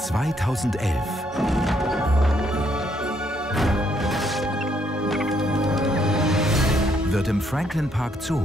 2011. Wird im Franklin Park Zoo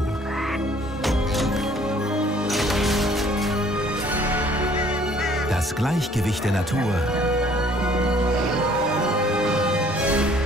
das Gleichgewicht der Natur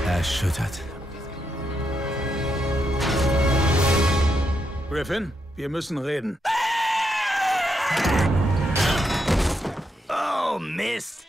erschüttert. Griffin, wir müssen reden. Oh, Mist!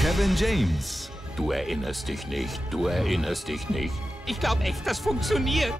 Kevin James, Du erinnerst dich nicht, du erinnerst dich nicht. Ich glaube echt, das funktioniert.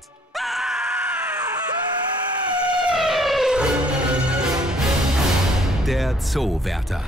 der Zoowärter.